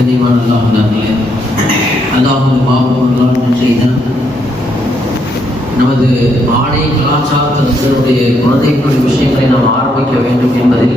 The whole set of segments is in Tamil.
கண்ணியமான அல்லாஹர்களே அல்லாஹுடைய மாபெரும் செய்தான் நமது ஆடை கலாச்சாரத்தினுடைய குழந்தைகளுடைய விஷயங்களை நாம் ஆரம்பிக்க வேண்டும் என்பதில்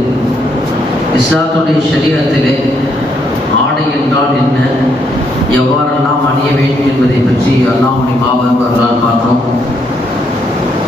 இஸ்லாத்துடைய சரீரத்திலே ஆடை என்றால் என்ன எவ்வாறெல்லாம் அணிய வேண்டும் என்பதை பற்றி அல்லாஹுடைய மாபெரும் பார்த்தோம்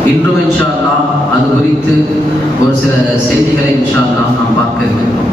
இன்றும் இன்ஷால்லா அது குறித்து ஒரு சில செய்திகளை இன்ஷா நாம் பார்க்க வேண்டும்.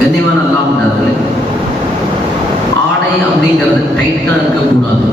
கண்ணியமான அல்லாஹ் ஆடை அப்படிங்கிறது டைட்டாக இருக்கக்கூடாது.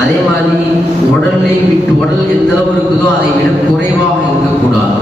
அதே மாதிரி உடலை விட்டு உடல் எந்த அளவு இருக்குதோ அதை விட குறைவாக இருக்கக்கூடாது.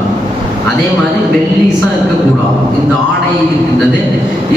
அதே மாதிரி மெல்லிசா இருக்கக்கூடாது. இந்த ஆடை இருக்கின்றது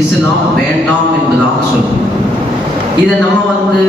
இஸ்லாம் வேண்டாம் என்பதாக சொல்லும். இதை நம்ம வந்து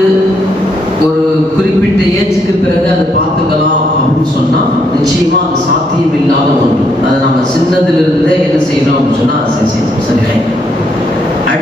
ஒரு குறிப்பிட்ட ஏஜுக்கு பிறகு அதை பார்த்துக்கலாம் அப்படின்னு சொன்னால் நிச்சயமா அது சாத்தியம் இல்லாத ஒன்று. அதை நம்ம சின்னதிலிருந்தே என்ன செய்யணும் அப்படின்னு சொன்னால் அதை செய்யணும். சரி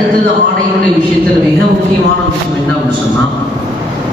அடுத்தது ஆடையினுடைய விஷயத்தில் மிக முக்கியமான விஷயம் என்ன அப்படின்னு சொன்னால்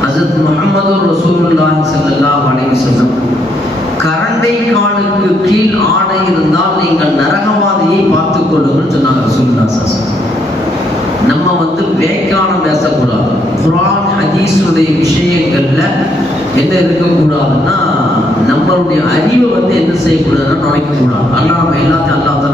ஹசரத் முகமது ரசூலுல்லாஹி ஸல்லல்லாஹு அலைஹி வஸல்லம் கரண்டை காலுக்கு கீழ் ஆடை இருந்தால் நீங்கள் நரகவாதியை பார்த்துக் கொள்ளுங்கள் சொன்னாங்க ரசூலுல்லாஹி நம்ம வந்து வேக்கானம் பேசக்கூடாது. குரான் ஹதீஸுடைய விஷயங்கள்ல என்ன இருக்கக்கூடாதுன்னா நம்மளுடைய அறிவை வந்து என்ன செய்யக்கூடாதுன்னா நுழைக்கக்கூடாது அல்லா நம்ம எல்லாத்தையும் அல்லாத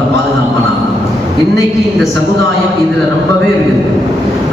இன்னைக்கு இந்த சமுதாயம் இதுல ரொம்பவே இருக்குது.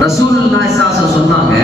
ரசூல் சொன்னாங்க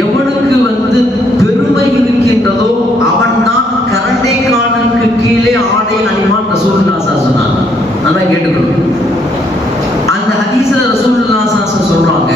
எவனுக்கு வந்து பெருமை இருக்கின்றதோ அவன் தான் கரண்டை காலுக்கு கீழே ஆடை அணிமான் ரசூல் நாசா சொன்னாங்க நல்லா கேட்டுக்கணும் அந்த ஹதீஸ்ல ரசூலுல்லா சாசன் சொல்றாங்க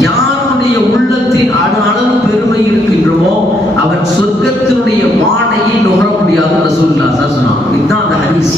யாருடைய உள்ளத்தில் அணு அளவு பெருமை இருக்கின்றமோ அவன் சொர்க்கத்தினுடைய வாடையை நுகர முடியாது ரசூலுல்லா சா சொன்னான் இதுதான் அந்த ஹதீஸ்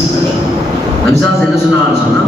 நபிசாஸ் என்ன சொன்னான்னு சொன்னா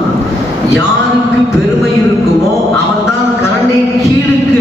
யாருக்கு பெருமை இருக்குமோ அவன் தான் கரண்டை கீழுக்கு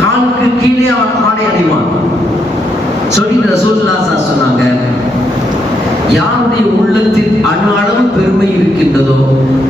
காலுக்கு கீழே அவன் ஆடை அடைவான் சொல்லி ரசூல்லா சார் சொன்னாங்க யாருடைய உள்ளத்தில் அணு அளவு பெருமை இருக்கின்றதோ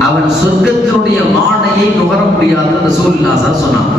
அவன் சொர்க்கத்தினுடைய மாடையை நுகர முடியாது ரசூல்லாசா சொன்னான்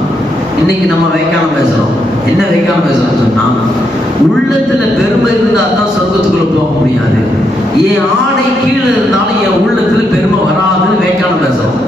இன்னைக்கு நம்ம வைக்காம பேசுறோம். என்ன வைக்காம பேசுறோம் சொன்னா உள்ளத்துல பெருமை இருந்தா தான் சொர்க்கத்துக்குள்ள போக முடியாது. என் ஆடை கீழே இருந்தாலும் என் உள்ளத்துல பெருமை வராதுன்னு வைக்காம பேசுறோம்.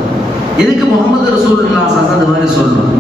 எதுக்கு முகமது சாசா அந்த மாதிரி சொல்றோம்?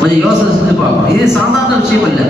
கொஞ்சம் யோசனை செஞ்சு பார்க்கணும். இது சாதாரண விஷயம் இல்லை.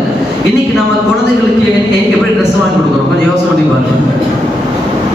இன்னைக்கு நம்ம குழந்தைகளுக்கு எப்படி ட்ரெஸ் வாங்கி கொடுக்குறோம்? கொஞ்சம் யோசனை பண்ணி பாருங்க.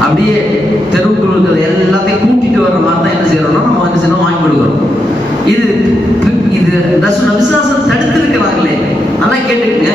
அப்படியே தெருவுக்குள் இருக்கிறது எல்லாத்தையும் கூட்டிட்டு வர்ற மாதிரி தான் என்ன செய்யறோம்னா நம்ம என்ன செய்யணும் வாங்கி கொடுக்குறோம். இது இது விசுவாசம் தடுத்திருக்கிறாங்களே நல்லா கேட்டுக்கங்க.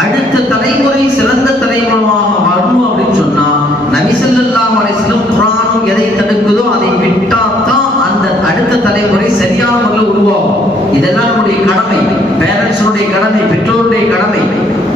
அடுத்த தலைமுறை சிறந்த தலைமுறையாக வரணும் அப்படின்னு சொன்னா நபிசல்லாஹ் அலிஸ்லம் குரானும் எதை தடுக்குதோ அதை விட்டாதான் அந்த அடுத்த தலைமுறை சரியான முறையில் உருவாகும் இதெல்லாம் நம்முடைய கடமை பேரண்ட்ஸுடைய கடமை பெற்றோருடைய கடமை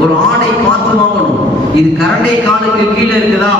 ஒரு ஆடை பார்த்து வாங்கணும் இது கரண்டை காலுக்கு கீழே இருக்குதா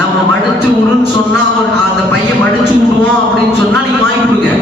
நம்ம மடிச்சு விடுன்னு சொன்னா அந்த பையன் மடிச்சு விடுவான் அப்படின்னு சொன்னா நீங்க வாங்கி கொடுங்க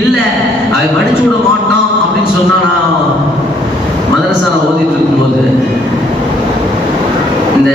இல்ல அவன் மடிச்சு விட மாட்டான் அப்படின்னு சொன்னா நான் மதரசால ஓதிட்டு இருக்கும்போது இந்த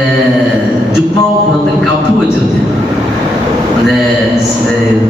ஜுப்பாவுக்கு வந்து கப்பு வச்சிருந்தேன் இந்த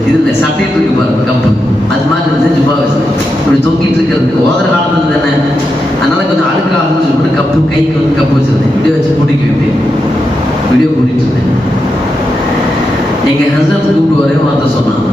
இதுல சட்டையில் இருக்கு பாருங்க கப்பு அது மாதிரி இருந்து ஜுப்பா வச்சிருந்தேன் இப்படி தொங்கிட்டு இருக்கிறது ஓதர காலத்துல தானே அதனால கொஞ்சம் அழுக்காகுன்னு சொல்லிட்டு கப்பு கைக்கு வந்து கப்பு வச்சிருந்தேன் இப்படியே வச்சு கூட்டிக்கு வைப்பேன் வீடியோ கூட்டிட்டு இருந்தேன் எங்க ஹசரத் கூப்பிட்டு வரவே வார்த்தை சொன்னாங்க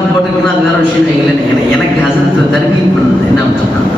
இன்னைக்கு நீங்களாம் அது வேற விஷயம் இல்லைன்னு எனக்கு ஹசரத்தை தர்மீ பண்ணது என்ன சொன்னாங்க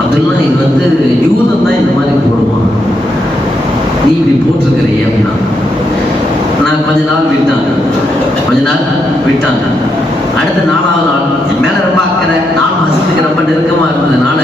அப்துல்லா இது வந்து யூதம் தான் இந்த மாதிரி போடுவான் நீ இப்படி போட்டிருக்கிறிய அப்படின்னா நான் கொஞ்ச நாள் விட்டாங்க. கொஞ்ச நாள் விட்டாங்க. அடுத்த நாலாவது நாள் என் மேலே ரொம்ப அக்கறை. நானும் ஹசத்துக்கு ரொம்ப நெருக்கமாக இருந்ததுனால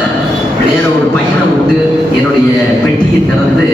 வேற ஒரு பையனை விட்டு என்னோட பெட்டியை திறந்து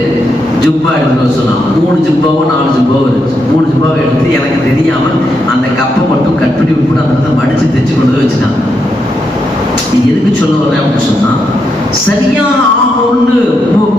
ஜுப்பா எடுத்துட்டு சொன்னான். மூணு ஜுப்பாவோ நாலு ஜுப்பாவோ இருந்துச்சு. மூணு ஜுப்பாவை எடுத்து எனக்கு தெரியாம அந்த கப்பை மட்டும் கட் பண்ணி விட்டு அந்த இடத்துல மடிச்சு தைச்சு கொண்டு போய் வச்சுட்டான். இது எதுக்கு சொல்ல வரேன் அப்படின்னு சொன்னா சரியான ஆகும்னு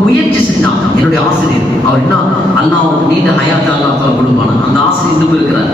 முயற்சி செஞ்சான். என்னுடைய ஆசிரியர். அவர் என்ன? அல்லாஹ் நீண்ட ஹயாத்த அல்லாஹ் கொடுப்பான? அந்த ஆசிரியர் இன்னும் இருக்கிறார்.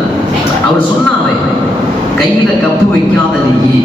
அவர் சொன்னாரே கையில கப்பு வைக்காத நீ.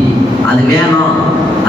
அது வேணாம்.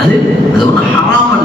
அது அது ஒன்றும் ஹராமல்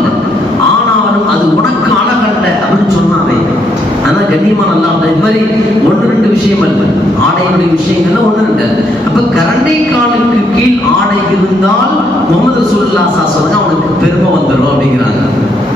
விஷயங்கள்ல ஒன்று இல்லை. அப்ப கரண்டை காலுக்கு கீழ் ஆடை இருந்தால் முகமது சுல்லா சாசனுக்கு அவனுக்கு பெருமை வந்துடும் அப்படிங்கிறாங்க.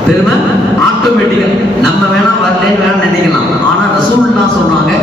பெருமை? ஆட்டோமேட்டிக்கல் நம்ம வேணா வரலன்னு வேணா நினைக்கலாம். ஆனா ரசூல்லா சொல்றாங்க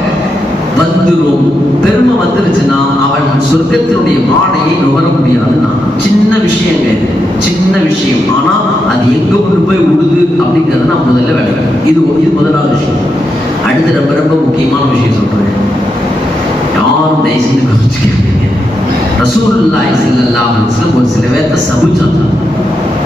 வந்துடும் பெருமை வந்துருச்சுன்னா அவன் சொர்க்கத்தினுடைய வாடையை நுகர முடியாதுன்னா. சின்ன விஷயங்க சின்ன விஷயம். ஆனா அது எங்க கொண்டு போய் உழுது அப்படிங்கிறது நான் முதல்ல வேலை. இது இது முதலாவது விஷயம். அடுத்து ரொம்ப ரொம்ப முக்கியமான விஷயம் சொல்றேன். யாரும் தயவு செஞ்சு கவனிச்சுக்காதீங்க ரசூலுல்லாஹி ஸல்லல்லாஹு ஒரு சில பேர்த்த சபிச்சாங்க.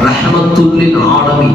ரஹமத்துல்லின் ஆடமி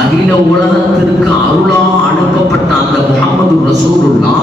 அகில உலகத்திற்கு அருளாக அனுப்பப்பட்ட அந்த முகமது ரசூலுல்லா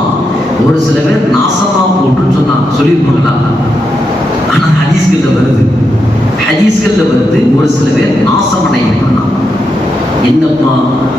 ஒரு சில பேர் நாசமா போட்டுன்னு சொன்னாங்க. சொல்லியிருப்பாங்களா? ஆனா ஹதீஸ்கள்ல வருது. ஹதீஸ்கள்ல வருது. ஒரு சில பேர் நாசம் அடையணும்னா என்னப்பா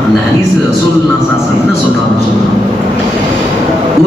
அந்த ஹதீஸ் ரசூலுல்லா சாசம் என்ன சொல்றாங்க சொல்றாங்க.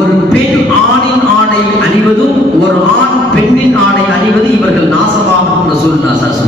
ஒரு பெண் ஆணின் ஆடை அணிவதும் ஒரு ஆண் பெண்ணின் ஆடை அணிவது இவர்கள் நாசமாகும் ரசூலுல்லா சார்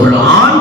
ஒரு ஆண்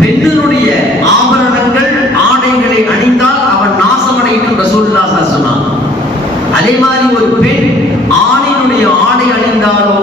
பெண்ணினுடைய ஆபரணங்கள் ஆடைகளை அணிந்தால் அவன் நாசமடையும் ரசூலுல்லா சார் சொன்னாங்க அதே மாதிரி ஒரு பெண் ஆணினுடைய ஆடை அணிந்தாலோ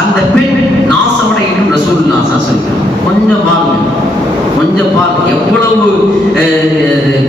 அந்த பெண் நாசமடையும் ரசூலுல்லா சார் சொல்றாங்க கொஞ்சம் பாருங்க கொஞ்சம் பாருங்க எவ்வளவு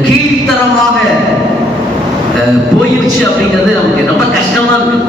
கீழ்த்தரமாக போயிருச்சு அப்படிங்கிறது நமக்கு ரொம்ப கஷ்டமா இருக்கு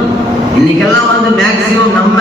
இன்னைக்கெல்லாம் வந்து மேக்சிமம் நம்ம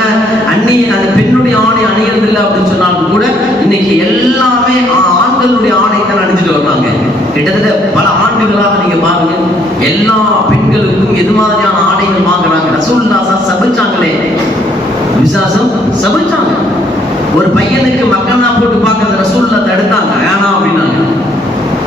அண்ணி அந்த பெண்ணுடைய ஆணை அணியறது இல்லை அப்படின்னு சொன்னாலும் கூட இன்னைக்கு எல்லாமே ஆண்களுடைய ஆடை தான் அணிஞ்சிட்டு வர்றாங்க. கிட்டத்தட்ட பல ஆண்டுகளாக நீங்க பாருங்க எல்லா பெண்களுக்கும் எது மாதிரியான ஆடைகள் வாங்குறாங்க? ரசூல்லாசா சபிச்சாங்களே. விசாசம் சபிச்சாங்க. ஒரு பையனுக்கு மக்கள்னா போட்டு பார்க்கறது ரசூல்லா தடுத்தாங்க. வேணாம் அப்படின்னாங்க.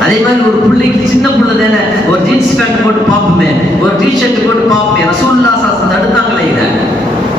அதே மாதிரி ஒரு பிள்ளைக்கு சின்ன பிள்ளை தானே ஒரு ஜீன்ஸ் பேண்ட் போட்டு பார்ப்போமே ஒரு டிஷர்ட் போட்டு பார்ப்போம் ரசூல்லா சாசம் தடுத்தாங்களே இதை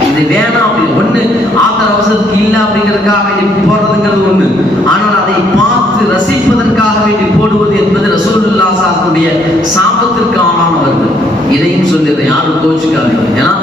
இது வேணாம் அப்படி ஒண்ணு ஆத்திர அவசரத்துக்கு இல்லை அப்படிங்கிறதுக்காக வேண்டி போடுறதுங்கிறது ஒண்ணு ஆனால் அதை பார்த்து ரசிப்பதற்காக வேண்டி போடுவது என்பது ரசூலுல்லா சாசனுடைய சாபத்திற்கு ஆளானவர்கள் இதையும் சொல்லிடுறேன் யாரும் கோச்சுக்காதீங்க ஏன்னா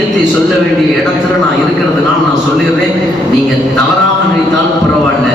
சத்தியத்தை சொல்ல வேண்டிய இடத்துல நான் இருக்கிறதுனால நான் சொல்லிடுறேன். நீங்க தவறாக நினைத்தாலும் பரவாயில்ல.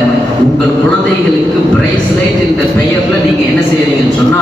உங்கள் குழந்தைகளுக்கு பிரைஸ்லைட் இந்த பெயர்ல நீங்க என்ன செய்யறீங்கன்னு சொன்னா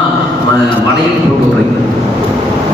வளையல் போட்டு விடுறீங்க.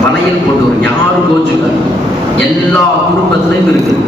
வளையல் போட்டு விடுறீங்க. யாரும் கோச்சுக்காது. எல்லா குடும்பத்திலையும் இருக்குது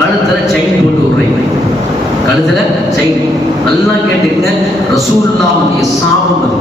கழுத்துல செயின் போட்டு விடுறீங்க. கழுத்துல செயின் நல்லா கேட்டுக்கிட்ட ரசூல்லாவுடைய சாபம் அது.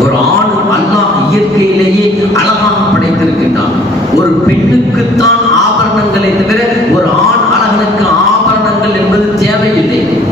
ஒரு ஆண் அல்லாஹ் இயற்கையிலேயே அழகாக படைத்திருக்கின்றான். ஒரு பெண்ணுக்குத்தான் ஆபரணங்களை தவிர ஒரு ஆண் அழகனுக்கு ஆபரணங்கள் என்பது தேவையில்லை.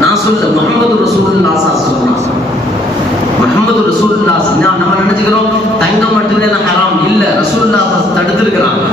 நான் சொல்ல முகமது ரசூலுல்லா சொன்னான். முகமது ரசூலுல்லா நான் நம்ம நினைச்சுக்கிறோம்? தங்கம் மட்டும்தான் ஹராம். இல்ல ரசூலுல்லா தடுத்திருக்கிறாங்க.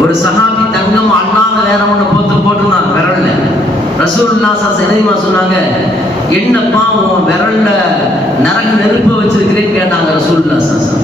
ஒரு சஹாபி தங்கம் அல்லாத வேற ஒண்ணு போட்டு போட்டுருந்தான் விரல்ல. ரசூலுல்லா சினைமா சொன்னாங்க? என்னப்பா உன் விரல்ல நரக நெருப்பு வச்சிருக்கிறேன்னு கேட்டாங்க ரசூல்லா சாசா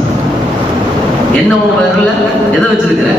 என்ன உன் விரல்ல? எதை வச்சிருக்கிற?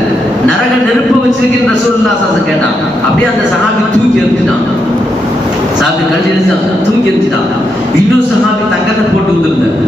நரக நெருப்பு வச்சிருக்கேன் ரசூல்லா சாசா கேட்டாங்க. அப்படியே அந்த சஹாபி தூக்கி எறிஞ்சிட்டாங்க. சாபி கழிச்சு தூக்கி எரிஞ்சிட்டாங்க இன்னொரு சஹாபி தங்கத்தை போட்டு வந்திருந்தார்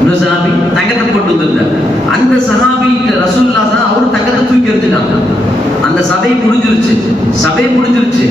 இன்னொரு சஹாபி தங்கத்தை போட்டு வந்திருந்தார் அந்த சஹாபி ரசூல்லா தான் அவரும் தங்கத்தை தூக்கி எடுத்துட்டாங்க அந்த சபை முடிஞ்சிருச்சு. சபை முடிஞ்சிருச்சு.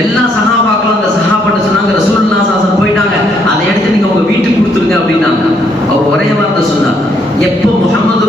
எல்லா சஹாபாக்களும் அந்த சஹாபாட்ட சொன்னாங்க ரசூல்லா சாசன் போயிட்டாங்க அதை எடுத்து நீங்க உங்க வீட்டுக்கு கொடுத்துருங்க அப்படின்னாங்க அவர் ஒரே வார்த்தை சொன்னார் எப்போ முகமது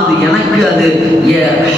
அதாவது எனக்கு அது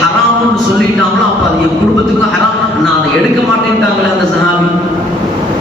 ஹராம்னு சொல்லிட்டாங்களோ அப்ப அது என் குடும்பத்துக்கும் ஹராம். நான் அதை எடுக்க மாட்டேன்ட்டாங்களே அந்த சஹாபி.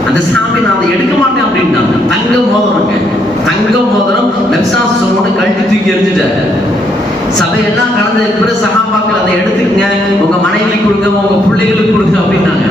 அந்த சாமி நான் அதை எடுக்க மாட்டேன் அப்படின்ட்டாங்க. தங்க மோதிரங்க தங்க மோதிரம் நெப்சாஸ் சொன்னோட கழட்டி தூக்கி எரிஞ்சுட்டாரு சபையெல்லாம் கலந்ததுக்கு பிறகு சகாபாக்கள் அதை எடுத்துக்கங்க. உங்க மனைவி கொடுங்க உங்க பிள்ளைகளுக்கு கொடுங்க அப்படின்னாங்க.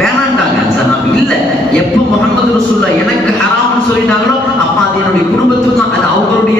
வேணாண்டாங்க சஹாபி. இல்ல எப்போ முகமது ரசூல்லா எனக்கு ஹராம்னு சொல்லிட்டாங்களோ அப்ப அது குடும்பத்துக்கும் அது அவங்களுடைய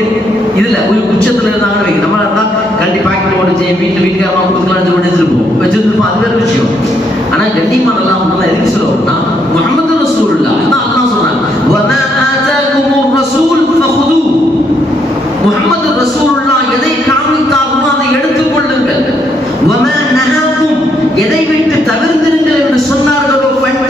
இதுல ஒரு உச்சத்துல இருந்தாங்கன்னு வைங்க. நம்ம இருந்தா கண்டி பாக்கெட் ஓடிச்சு செய்ய வீட்டு வீட்டுக்காரமா கொடுக்கலாம்னு சொல்லி வச்சிருப்போம். வச்சிருப்போம் அது வேற விஷயம். ஆனா கண்டிப்பா நல்லா ஒன்றெல்லாம் எதுக்கு சொல்லுவோம்னா முகமது ரசூலுல்லா அதான் அல்லா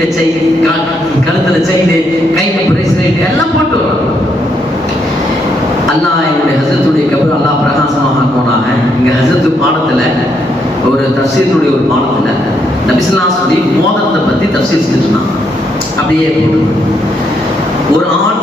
கையில செயின் கழுத்துல செயின் கை பிரேஸ்லெட் எல்லாம் போட்டு வரணும் அல்லாஹ் என்னுடைய ஹசரத்துடைய கபர் அல்லாஹ் பிரகாசமாக போனாங்க. இங்க ஹசரத்து பாடத்துல ஒரு தப்சீருடைய ஒரு பாடத்துல நபிசுல்லா சொல்லி மோதிரத்தை பத்தி தப்சீர் செஞ்சுருந்தாங்க அப்படியே போட்டு ஒரு ஆண்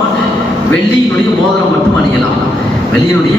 வெள்ளியினுடைய மோதிரம் மட்டும் அணியலாம். வெள்ளியினுடைய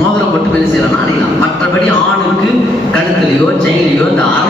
மோதிரம் மட்டும் என்ன செய்யலாம் அணியலாம். மற்றபடி ஆணுக்கு கழுத்துலையோ செயிலையோ இந்த அரணாக்கை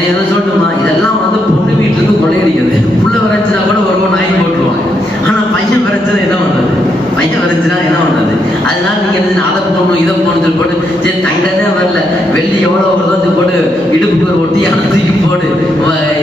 நான் என்ன சொல்லட்டுமா? இதெல்லாம் வந்து பொண்ணு வீட்டுக்கு கொள்ளையடிக்கிறது. புள்ள வரைச்சினா கூட ஒரு நாய் போட்டுருவாங்க. ஆனா பையன் வரைச்சா என்ன பண்றது? பையன் வரைச்சினா என்ன பண்றது? அதனால நீங்க என்ன அதை போடணும் இதை போடணும் சொல்லி போட்டு சரி தங்கதே வரல. வெள்ளி எவ்வளவு வருதோ போட்டு இடுப்புக்கு ஒரு ஒட்டி தூக்கி போடு.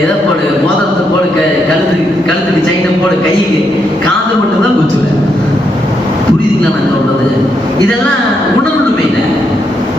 இதை போடு மோதிரத்தை போடு க கழுத்து கழுத்துக்கு சைனை போடு கைக்கு. காது மட்டும்தான் குச்சுவேன் புரியுதுங்களா நான் சொல்றது? இதெல்லாம் உணர்வுமே இல்லை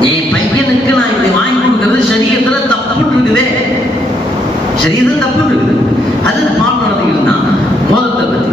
என் பையனுக்கு நான் இப்படி வாங்கி கொடுக்கறது சரீரத்துல தப்புன்னு இருக்குதே சரீரத்தில் தப்புன்னு இருக்குது அது பால் நடந்துக்கிட்டு தான் மோதத்தை பத்தி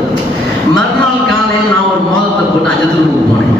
மறுநாள் காலையில் நான் ஒரு மோதத்தை போட்டு அஜத்துக்கு போனேன்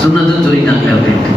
சுண்ணத்துன்னு சொல்லிட்டாங்க அப்படின்ட்டு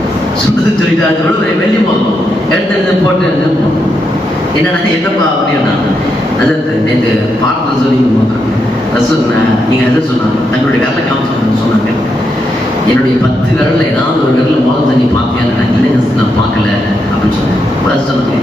சுண்ணத்துன்னு சொல்லிட்டாங்க ஒரு வெள்ளி மோதம் எடுத்து எடுத்து போட்டு எடுத்து என்னன்னா என்னடா என்னப்பா அப்படின்னா அது நேற்று பாட்டில் சொல்லி சொன்னேன் நீங்க எதை சொன்னாங்க. தங்களுடைய வேலை காமிச்சு சொன்னாங்க. என்னுடைய பத்து விரல்ல ஏதாவது ஒரு விரலில் மோதல் தண்ணி பார்த்தியான்னு இல்லைங்க நான் பார்க்கல அப்படின்னு சொன்னேன் பதில் சொன்னாங்க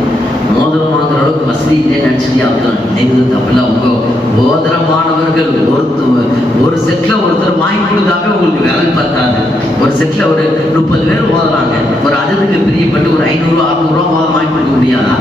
மோதிரம் வாங்குற அளவுக்கு வசதி இல்லைன்னு நினச்சிட்டே அப்படிலாம் நீங்கள் தப்பில்ல உங்கள் மோதிரமானவர்கள் ஒருத்தர் ஒரு செட்ல ஒருத்தர் வாங்கி கொடுத்தாவே உங்களுக்கு வேலை பத்தாது. ஒரு செட்ல ஒரு முப்பது பேர் மோதுறாங்க ஒரு அதுக்கு பிரியப்பட்டு ஒரு ஐநூறு அறுநூறுவா மோதிரம் வாங்கி கொடுக்க முடியாதா?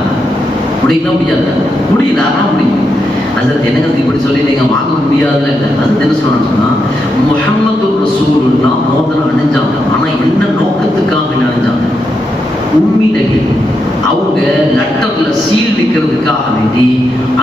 முடியுமா முடியாது? முடியும் தாராளமா முடியும். அதில் என்னங்க இப்படி சொல்லி நீங்கள் வாங்க முடியாதுல இல்லை. அது என்ன சொன்னான்னு சொன்னா முகமது ரசூலுல்லா மோதிரம் அணிஞ்சாங்க. ஆனா என்ன நோக்கத்துக்காக அணிஞ்சாங்க? உம்மி அவங்க லெட்டர்ல சீல் வைக்கிறதுக்காக வேண்டி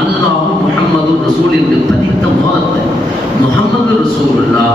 அல்லாஹும் முஹம்மது ரசூல் என்று பதித்த மோதத்தை முகமது ரசூல்லா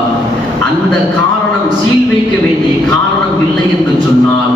அந்த காரணம் சீல் வைக்க வேண்டிய காரணம் இல்லை என்று சொன்னால்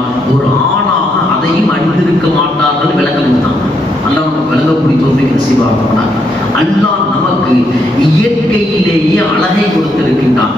நமக்கு அல்லாஹ் நமக்கு இயற்கையிலேயே அழகை கொடுத்திருக்கின்றான்.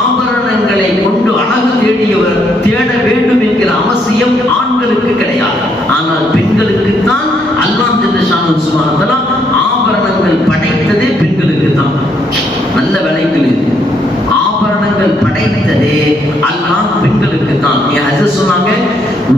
ஆபரணங்களை கொண்டு அழகு தேடியவர் தேட வேண்டும் என்கிற அவசியம் ஆண்களுக்கு கிடையாது. ஆனால் பெண்களுக்கு தான் அல்லாஹ் ஜெல்லஷானு சுபானத்தலா ஆபரணங்கள் படைத்ததே பெண்களுக்கு தான் நல்ல விலைகள் இது ஆபரணங்கள் படைத்ததே அல்லாஹ் பெண்களுக்கு தான் என் ஹசரத் சொன்னாங்க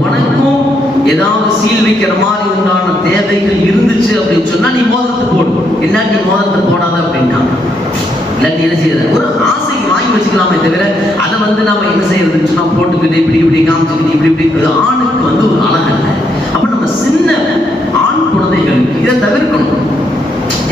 உனக்கும் ஏதாவது சீல் வைக்கிற மாதிரி உண்டான தேவைகள் இருந்துச்சு அப்படின்னு சொன்னா நீ மோதத்தை போடு. நீ மோதத்தை போடாத அப்படின்னா இல்லாட்டி என்ன செய்யறது? ஒரு ஆசை வாங்கி வச்சுக்கலாமே தவிர அதை வந்து நாம என்ன செய்யறதுன்னு சொன்னா போட்டுக்கிட்டு இப்படி இப்படி காமிச்சுக்கிட்டு இப்படி இப்படி. ஆணுக்கு வந்து ஒரு அழகல்ல அப்ப நம்ம சின்ன ஆண் குழந்தைகள் இதை தவிர்க்கணும்.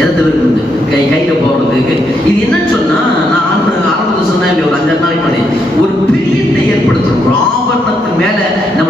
எதை தவிர்க்கிறது? கை கையில போடுறதுக்கு இது என்னன்னு சொன்னா நான் ஆரம்பத்தில் சொன்னேன் ஒரு அஞ்சாறு நாளைக்கு முன்னாடி. ஒரு பிரியத்தை ஏற்படுத்துறோம்.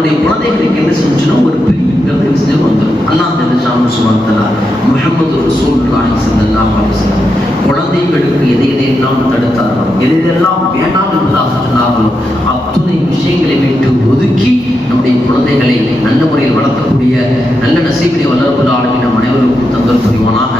தன்னுடைய குழந்தைகளுக்கு என்ன செஞ்சிடும் ஒரு பெரியங்கிறது என்ன செஞ்சு வந்துடும். அல்லாஹ் ஜல்லஷாமு சுமத்தலா. முகமது ரசூல் ராஹி சல்லா பாபசன் குழந்தைகளுக்கு எதை எதையெல்லாம் தடுத்தார்களோ எதையெல்லாம் வேண்டாம் என்பதாக சொன்னார்களோ அத்துணை விஷயங்களை விட்டு ஒதுக்கி நம்முடைய குழந்தைகளை நல்ல முறையில் வளர்த்தக்கூடிய நல்ல நசீபடி வளர்ப்பு ஆளுமை நம் அனைவருக்கும் தந்தல் புரிவானாக.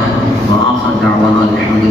மாஹர் ஜாவானால் அஹமது